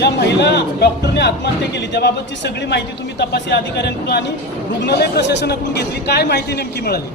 ज्या महिला डॉक्टरने आत्महत्या केली त्याबाबतची सगळी माहिती तुम्ही तपासी अधिकाऱ्यांकडून आणि रुग्णालय प्रशासनाकडून घेतली. काय माहिती नेमकी मिळाली?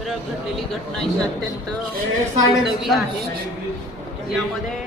तर घडलेली घटना ही अत्यंत दुर्दैवी आहे. यामध्ये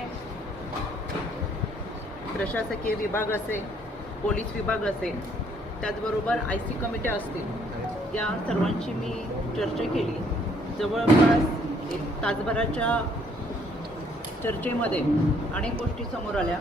प्रशासकीय विभाग असेल पोलीस विभाग असेल त्याचबरोबर आय सी कमिट्या असतील या सर्वांची मी चर्चा केली. जवळपास एक तासभराच्या चर्चेमध्ये अनेक गोष्टी समोर आल्या.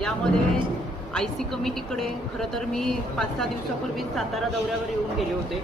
यामध्ये आय सी कमिटीकडे खरं तर मी पाच सहा दिवसापूर्वी सातारा दौऱ्यावर येऊन गेले होते.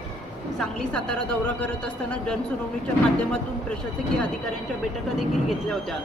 सांगली सातारा दौरा करत असताना जनसुनावणीच्या माध्यमातून प्रशासकीय अधिकाऱ्यांच्या बैठका देखील घेतल्या होत्या.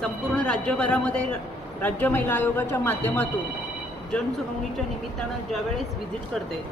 संपूर्ण राज्यभरामध्ये राज्य महिला आयोगाच्या माध्यमातून जनसुनावणीच्या निमित्तानं ज्यावेळेस व्हिजिट करते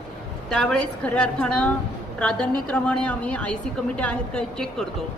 त्यावेळेस खऱ्या अर्थानं प्राधान्यक्रमाने आम्ही आय सी कमिट्या आहेत का हे चेक करतो.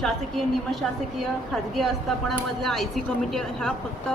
शासकीय निमशासकीय खाजगी आस्थापनामधल्या आय सी कमिटी ह्या फक्त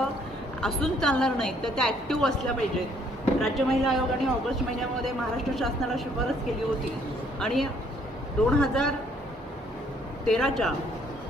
असून चालणार नाहीत. तर त्या ॲक्टिव्ह असल्या पाहिजेत. राज्य महिला आयोगाने ऑगस्ट महिन्यामध्ये महाराष्ट्र शासनाला शिफारस केली होती. आणि दोन हजार तेराच्या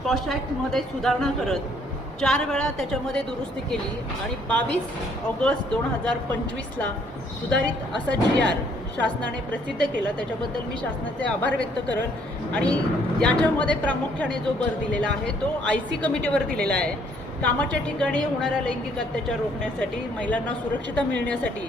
पॉश ॲक्टमध्ये सुधारणा करत चार वेळा त्याच्यामध्ये दुरुस्ती केली आणि बावीस ऑगस्ट दोन हजार पंचवीसला सुधारित असा जी आर शासनाने प्रसिद्ध केला त्याच्याबद्दल मी शासनाचे आभार व्यक्त करेन. आणि याच्यामध्ये प्रामुख्याने जो भर दिलेला आहे तो आय सी कमिटीवर दिलेला आहे. कामाच्या ठिकाणी होणारा लैंगिक अत्याचार रोखण्यासाठी महिलांना सुरक्षितता मिळण्यासाठी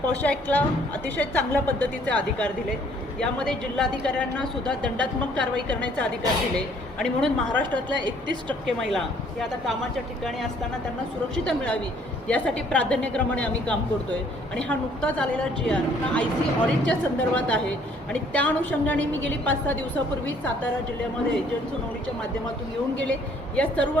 पॉश अतिशय चांगल्या पद्धतीचे अधिकार दिले यामध्ये जिल्हाधिकाऱ्यांना सुद्धा दंडात्मक कारवाई करण्याचे अधिकार दिले. आणि म्हणून महाराष्ट्रातल्या एकतीस टक्के महिला या आता कामाच्या ठिकाणी असताना त्यांना सुरक्षितता मिळावी यासाठी प्राधान्यक्रमाने आम्ही काम करतोय. आणि हा नुकताच आलेला जी आर हा आय सी ऑडिटच्या संदर्भात आहे. आणि त्या अनुषंगाने मी गेली पाच सहा दिवसापूर्वी सातारा जिल्ह्यामध्ये जनसुनावणीच्या माध्यमातून येऊन गेले. या सर्व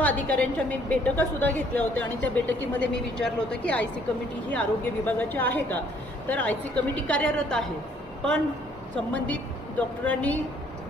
अधिकाऱ्यांच्या मी बैठका सुद्धा घेतल्या होत्या आणि त्या बैठकीमध्ये मी विचारलं होतं की आय सी कमिटी ही आरोग्य विभागाची आहे का? तर आय सी कमिटी कार्यरत आहे. पण संबंधित डॉक्टरांनी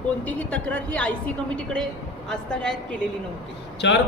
कोणतीही तक्रार ही आय सी कमिटीकडे आजतागायत केलेली नव्हती. चार?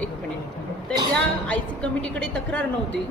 एक मिनिट. तर या आय सी कमिटीकडे तक्रार नव्हती.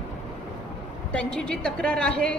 त्यांची जी तक्रार आहे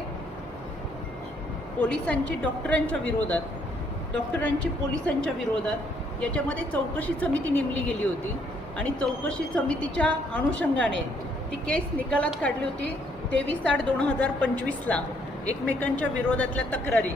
पोलिसांची डॉक्टरांच्या विरोधात डॉक्टरांची पोलिसांच्या विरोधात याच्यामध्ये चौकशी समिती नेमली गेली होती आणि चौकशी समितीच्या अनुषंगाने ती केस निकालात काढली होती तेवीस आठ दोन हजार पंचवीसला. एकमेकांच्या विरोधातल्या तक्रारी.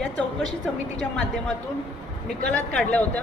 या चौकशी समितीच्या माध्यमातून निकालात काढल्या होत्या.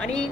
आणि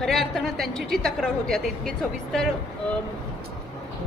खऱ्या अर्थानं त्यांची जी तक्रार होती आता इतकी सविस्तर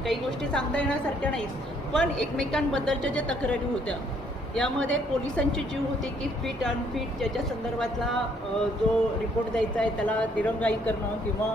काही गोष्टी सांगता येण्यासारख्या नाहीत. पण एकमेकांबद्दलच्या ज्या तक्रारी होत्या यामध्ये पोलिसांची जीव होती की फिट अनफिट ज्याच्या संदर्भातला जो रिपोर्ट द्यायचा आहे त्याला दिरंगाई करणं किंवा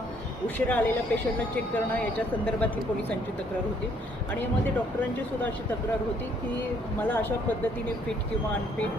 उशिरा आलेल्या पेशंटला चेक करणं याच्या संदर्भातली पोलिसांची तक्रार होती. आणि यामध्ये डॉक्टरांची सुद्धा अशी तक्रार होती की मला अशा पद्धतीने फिट किंवा अनफिट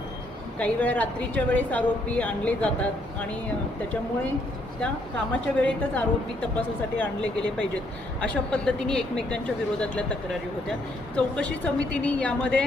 काही वेळा रात्रीच्या वेळेस आरोपी आणले जातात आणि त्याच्यामुळे त्या कामाच्या वेळेतच आरोपी तपासासाठी आणले गेले पाहिजेत. अशा पद्धतीने एकमेकांच्या विरोधातल्या तक्रारी होत्या. चौकशी समितीने यामध्ये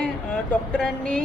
डॉक्टरांनी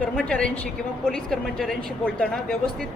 कर्मचाऱ्यांशी किंवा पोलीस कर्मचाऱ्यांशी बोलताना व्यवस्थित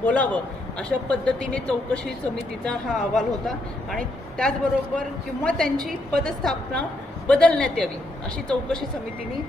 बोलावं अशा पद्धतीने चौकशी समितीचा हा अहवाल होता आणि त्याचबरोबर किंवा त्यांची पदस्थापना बदलण्यात यावी अशी चौकशी समितीने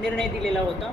निर्णय दिलेला होता.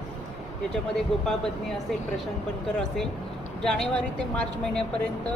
याच्यामध्ये गोपाळ बदनी असेल प्रशांत बनकर असेल. जानेवारी ते मार्च महिन्यापर्यंत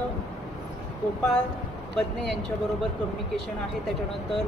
गोपाळ बदने यांच्याबरोबर कम्युनिकेशन आहे. त्याच्यानंतर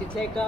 तिथल्या एका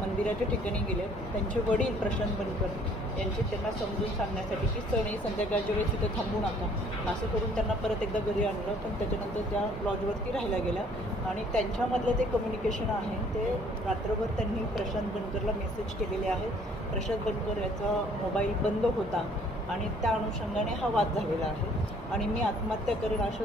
मंदिराच्या ठिकाणी गेले त्यांचे वडील प्रशांत बनकर यांचे त्यांना समजून सांगण्यासाठी की सण संध्याकाळच्या वेळेस तिथं थांबू नका. असं करून त्यांना परत एकदा घरी आणलं. पण त्याच्यानंतर त्या लॉजवरती राहायला गेल्या. आणि त्यांच्यामधलं ते कम्युनिकेशन आहे ते रात्रभर त्यांनी प्रशांत बनकरला मेसेज केलेले आहेत. प्रशांत बनकर याचा मोबाईल बंद होता. आणि त्या अनुषंगाने हा वाद झालेला आहे. आणि मी आत्महत्या करेन अशा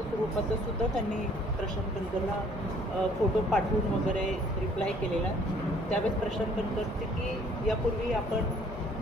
स्वरूपाचं सुद्धा त्यांनी प्रशांत बनकरला फोटो पाठवून वगैरे रिप्लाय केलेला. आहे त्यावेळेस प्रशांत बनकर की यापूर्वी आपण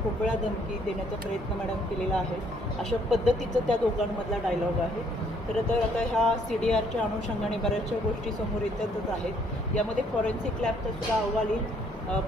खूप वेळा धमकी देण्याचा प्रयत्न मॅडम केलेला आहे. अशा पद्धतीचं त्या दोघांमधला डायलॉग आहे. खरं तर आता ह्या सी डी आरच्या अनुषंगाने बऱ्याचशा गोष्टी समोर येतातच आहेत. यामध्ये फॉरेन्सिक लॅबचा सुद्धा अहवाल येईल.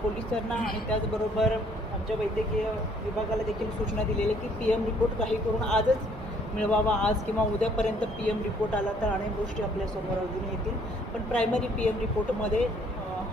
पोलिसांना आणि त्याचबरोबर आमच्या वैद्यकीय विभागाला देखील सूचना दिलेली की पी एम रिपोर्ट काही करून आजच मिळवावा आज किंवा उद्यापर्यंत पी एम रिपोर्ट आला तर अनेक गोष्टी आपल्यासमोर अजून येतील. पण प्रायमरी पी एम रिपोर्टमध्ये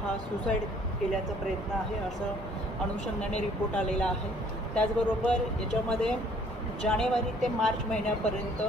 हा सुसाईड केल्याचा प्रयत्न आहे असं अनुषंगाने रिपोर्ट आलेला आहे. त्याचबरोबर याच्यामध्ये जानेवारी ते मार्च महिन्यापर्यंत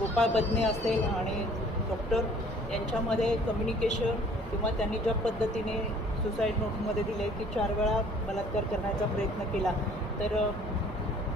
गोपाळ बदने असेल आणि डॉक्टर यांच्यामध्ये कम्युनिकेशन किंवा त्यांनी ज्या पद्धतीने सुसाईड नोटमध्ये दिले की चार वेळा बलात्कार करण्याचा प्रयत्न केला. तर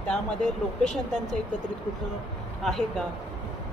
त्यामध्ये लोकेशन त्यांचं एकत्रित कुठं आहे का?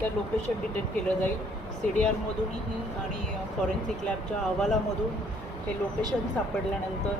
त्या लोकेशन डिटेक्ट केलं जाईल. सी डी आरमधूनही आणि फॉरेन्सिक लॅबच्या अहवालामधून हे लोकेशन सापडल्यानंतर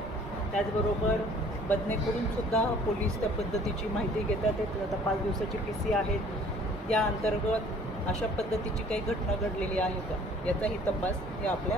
त्याचबरोबर बदनेकडूनसुद्धा पोलीस त्या पद्धतीची माहिती घेतात. आहेत आता पाच दिवसाची पी सी आहेत. या अंतर्गत अशा पद्धतीची काही घटना घडलेली आहे का? याचाही तपास हे आपल्या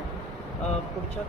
पुढच्या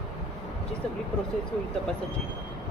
जी सगळी प्रोसेस होईल तपासाची.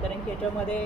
कारण की याच्यामध्ये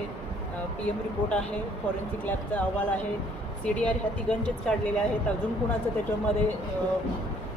पी एम रिपोर्ट आहे फॉरेन्सिक लॅबचा अहवाल आहे सी डी आर ह्या तिघांचेच काढलेले आहेत. अजून कुणाचं त्याच्यामध्ये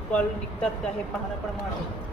कॉल निघतात का हे पाहणं पण मह-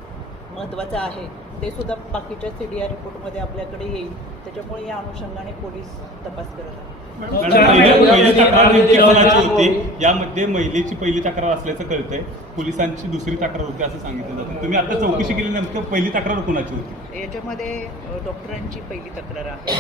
महत्त्वाचं आहे. ते सुद्धा बाकीच्या सी डी आर रिपोर्टमध्ये आपल्याकडे येईल. त्याच्यामुळे या अनुषंगाने पोलीस तपास करत आहेत. यामध्ये- कोणाची होती. यामध्ये महिलेची पहिली तक्रार असल्याचं कळतंय. पोलिसांची दुसरी तक्रार होती असं सांगितलं जातं. तुम्ही आता चौकशी केली नेमकं पहिली तक्रार कोणाची होती? याच्यामध्ये डॉक्टरांची पहिली तक्रार आहे.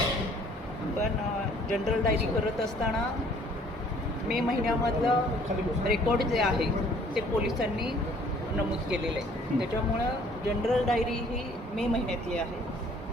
पण जनरल डायरी करत असताना मे महिन्यामधलं रेकॉर्ड जे आहे ते पोलिसांनी नमूद केलेलं आहे. त्याच्यामुळं जनरल डायरी ही मे महिन्यातली आहे.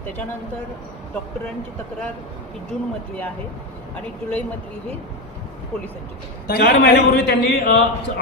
त्याच्यानंतर डॉक्टरांची तक्रार ही जूनमधली आहे आणि जुलैमधली ही पोलिसांची. चार महिन्यापूर्वी त्यांनी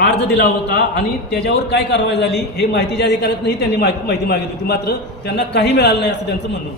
अर्ज दिला होता आणि त्याच्यावर काय कारवाई झाली हे माहितीच्या अधिकाऱ्यातनंही त्यांनी माहिती माहिती मागितली होती. मात्र त्यांना काही मिळालं नाही असं त्यांचं म्हणणं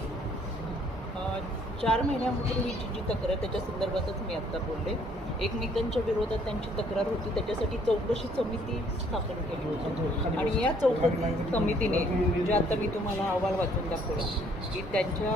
चार महिन्यापूर्वीची जी तक्रार त्याच्या संदर्भातच मी आत्ता बोलले. एकमेकांच्या विरोधात त्यांची तक्रार होती त्याच्यासाठी चौकशी समिती स्थापन केली होती. आणि या चौकशी समितीने जे आता मी तुम्हाला अहवाल वाचून दाखवला की त्यांच्या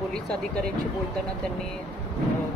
पोलीस अधिकाऱ्यांशी बोलताना त्यांनी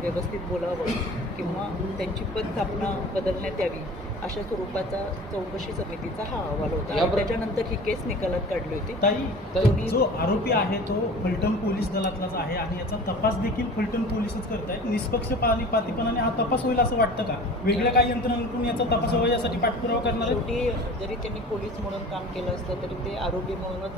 व्यवस्थित बोलावं किंवा त्यांची पदस्थापना बदलण्यात यावी. अशा स्वरूपाचा चौकशी समितीचा हा अहवाल होता. त्याच्यानंतर ही केस निकालात काढली होती. ताई जो आरोपी आहे तो फलटण पोलीस दलातलाच आहे आणि याचा तपास देखील फलटण पोलीसच करतायत. निष्पक्ष पालीपातीपणाने हा तपास होईल असं वाटतं का? वेगळ्या काही यंत्रणांकडून याचा तपास व्हावा यासाठी पाठपुरावा करणार आहेत? शेवटी जरी त्यांनी पोलीस म्हणून काम केलं असलं तरी ते आरोपी म्हणूनच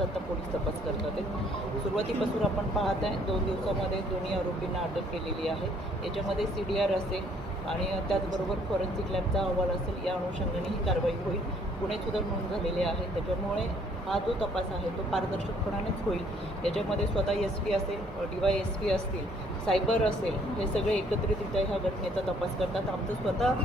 आता पोलीस तपास करतात आहेत. सुरुवातीपासून आपण पाहत आहे दोन दिवसामध्ये दोन्ही आरोपींना अटक केलेली आहे. याच्यामध्ये सी डी आर असेल आणि त्याचबरोबर फॉरेन्सिक लॅबचा अहवाल असेल या अनुषंगाने ही कारवाई होईल. पुण्यात सुद्धा नोंद झालेली आहे. त्याच्यामुळे हा जो तपास आहे तो पारदर्शकपणानेच होईल. याच्यामध्ये स्वतः एस पी असेल डी वाय एस पी असतील सायबर असेल हे सगळे एकत्रितरित्या ह्या घटनेचा तपास करतात. आमचं स्वतः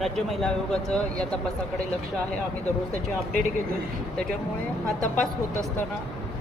राज्य महिला आयोगाचं या तपासाकडे लक्ष आहे. आम्ही दररोज त्याचे अपडेट घेतो त्याच्यामुळे हा तपास होत असताना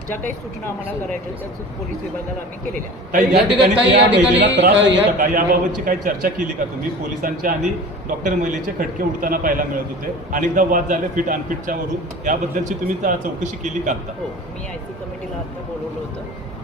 ज्या काही सूचना आम्हाला करायच्या त्या सु- पोलीस विभागाला आम्ही केलेल्या आहेत. ताई, या या ठिकाणी ठिकाणी- या या ठिकाणी, महिलेला त्रास अ, होत या- होता का? याबाबतची काही चर्चा केली का तुम्ही? पोलिसांच्या आणि डॉक्टर महिलेचे खटके उडताना पाहायला मिळत होते. अनेकदा वाद झाले फिट अनफिटच्या वरून. याबद्दलची तुम्ही चौकशी केली का आता? हो मी आय सी कमिटीला आता बोलवलं होतं.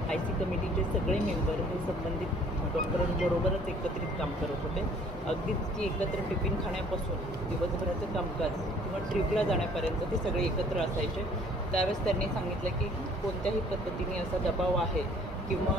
आय सी कमिटीचे सगळे मेंबर हे संबंधित डॉक्टरांबरोबरच एकत्रित काम करत होते. अगदीच की एकत्र टिफिन खाण्यापासून दिवसभराचं कामकाज किंवा ट्रिपला जाण्यापर्यंत ते सगळे एकत्र असायचे. त्यावेळेस त्यांनी सांगितलं की कोणत्याही पद्धतीने असा दबाव आहे किंवा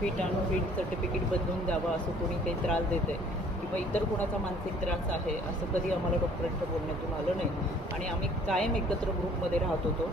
फिट अनफिट सर्टिफिकेट बदलून द्यावं असं कोणी काही त्रास देते आहे किंवा इतर कोणाचा मानसिक त्रास आहे असं कधी आम्हाला डॉक्टरांच्या बोलण्यातून आलं नाही. आणि आम्ही कायम एकत्र ग्रुपमध्ये राहत होतो.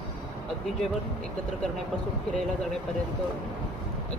अगदी जेवण एकत्र करण्यापासून फिरायला जाण्यापर्यंत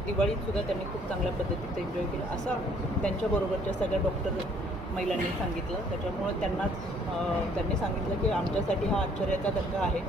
दिवाळीत सुद्धा त्यांनी खूप चांगल्या पद्धतीचं एन्जॉय केलं. असा त्यांच्याबरोबरच्या सगळ्या डॉक्टर महिलांनी सांगितलं. त्याच्यामुळं त्यांनाच त्यांनी सांगितलं की आमच्यासाठी हा आश्चर्याचा धक्का आहे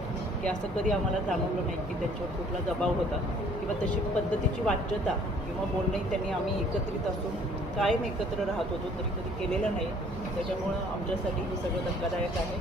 की असं कधी आम्हाला जाणवलं नाही की त्यांच्यावर कुठला दबाव होता किंवा तशी पद्धतीची वाच्यता किंवा बोलणंही त्यांनी आम्ही एकत्रित असून कायम एकत्र राहत होतो तरी कधी केलेलं नाही. त्याच्यामुळं आमच्यासाठी हे सगळं धक्कादायक आहे.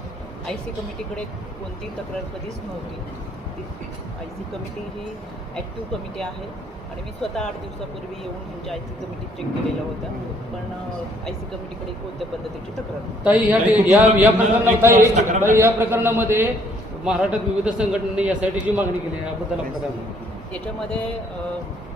आय सी कमिटीकडे कोणतीही तक्रार कधीच नव्हती. आय सी कमिटी ही ॲक्टिव्ह कमिटी आहे. आणि मी स्वतः आठ दिवसापूर्वी येऊन म्हणजे आय सी कमिटी चेक केलेलं होतं. पण आय सी कमिटीकडे कोणत्या पद्धतीची तक्रार. ताई ह्या या या कुठं- प्रकरणात कुठं ताई तक्रार ताई, या दाखल प्रकरणामध्ये महाराष्ट्रात विविध संघटनांनी एसआयटीची मागणी केली आहे. याबद्दल आपलं काय म्हणणं? आहे? याच्यामध्ये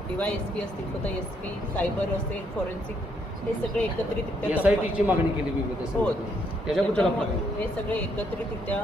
डी वाय एस पी असतील स्वतः एस पी सायबर असेल फॉरेन्सिक हे सगळे एकत्रितरित्या तपास- एसआयटीची मागणी केली विविध हो. संघटनांनी. त्याच्याबद्दल आपलं काय? त्याच्यामुळे हे सगळे एकत्रितरित्या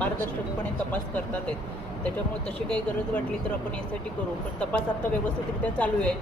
पारदर्शकपणे तपास करतात आहेत. त्याच्यामुळे तशी काही गरज वाटली तर आपण यासाठी करू. पण तपास आता व्यवस्थितरित्या चालू आहे.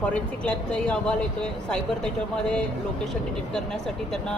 फॉरेन्सिक लॅबचाही अहवाल येतोय. सायबर त्याच्यामध्ये लोकेशन डिटेक्ट करण्यासाठी त्यांना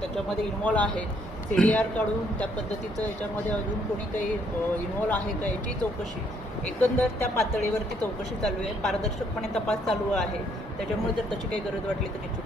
त्याच्यामध्ये इन्वॉल्व आहे. सी डी आर काढून त्या पद्धतीचं याच्यामध्ये अजून कोणी काही इन्वॉल्व आहे का याची चौकशी. एकंदर त्या पातळीवरती चौकशी चालू आहे. पारदर्शकपणे तपास चालू आहे. त्याच्यामुळे जर तशी काही गरज वाटली तर निश्चित.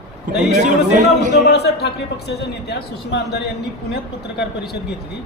शिवसेना उद्धव बाळासाहेब ठाकरे पक्षाच्या नेत्या सुषमा अंधारे यांनी पुण्यात पत्रकार परिषद घेतली.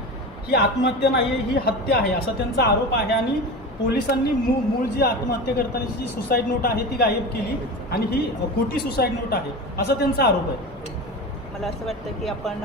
ही आत्महत्या नाही ही हत्या आहे असा त्यांचा आरोप आहे. आणि पोलिसांनी मूळ मूळ जी आत्महत्या करतानाची जी सुसाईड नोट आहे ती गायब केली. आणि ही खोटी सुसाईड नोट आहे असा त्यांचा आरोप आहे. मला असं वाटतं की आपण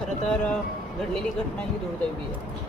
खरं तर घडलेली घटना ही दुर्दैवी आहे.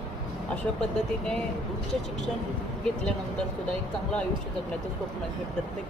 अशा पद्धतीने उच्च शिक्षण घेतल्यानंतर सुद्धा एक चांगलं आयुष्य जगण्याचं स्वप्न हे प्रत्येक